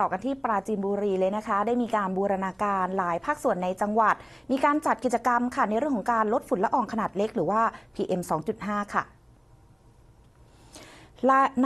ต่อกันที่ปราจีนบุรีเลยนะคะ ได้มีการบูรณาการหลายภาคส่วนในจังหวัด มีการจัดกิจกรรมค่ะในเรื่องของการลดฝุ่นละอองขนาดเล็กหรือว่า PM 2.5 ค่ะและ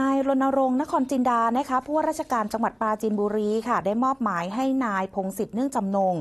นายรณรงค์นครจินดานะคะผู้ว่าราชการจังหวัดปราจีนบุรีค่ะ ได้มอบหมายให้นายพงศิษฐ์เนื่องจำนง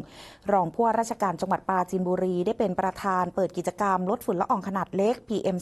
รองผู้ว่าราชการจังหวัดปราจีนบุรี ได้เป็นประธานเปิดกิจกรรมลดฝุ่นละอองขนาดเล็ก PM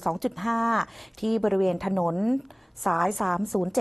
2.5 ที่บริเวณถนนสาย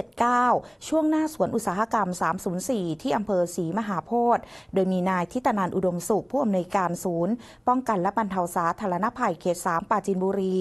3079 ช่วงหน้าสวนอุตสาหกรรม 304 ที่อำเภอศรีมหาโพธิ์ โดยมีนายทิตนันอุดมสุข ผู้อำนวยการศูนย์ ป้องกันและบรรเทาสาธารณภัยเขต 3 ปราจีนบุรี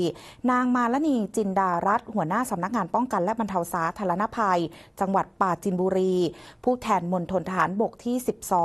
นางมาลนีจินดารัตหัวหน้าสำนักงานป้องกันและบรรเทาสาธารณภัย จังหวัดป่าจินบุรี ผู้แทนมณฑลทหารบกที่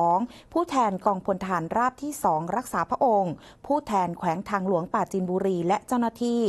12 ผู้แทนกองพลทหารราบที่ 2 รักษาพระองค์ ผู้แทนแขวงทางหลวงป่าจินบุรีและเจ้าหน้าที่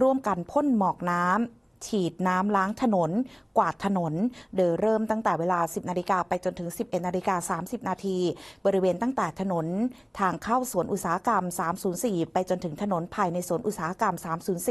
ร่วมกันพ่นหมอกน้ำ ฉีดน้ำล้างถนน กวาดถนน โดยเริ่มตั้งแต่เวลา 10 นาฬิกาไปจนถึง 11 นาฬิกา 30 นาที บริเวณตั้งแต่ถนน ทางเข้าสวนอุตสาหกรรม 304 ไปจนถึงถนนภายในสวนอุตสาหกรรม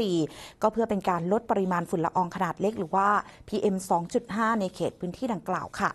304 ก็เพื่อเป็นการลดปริมาณฝุ่นละอองขนาดเล็กหรือว่า PM 2.5 ในเขตพื้นที่ดังกล่าวค่ะ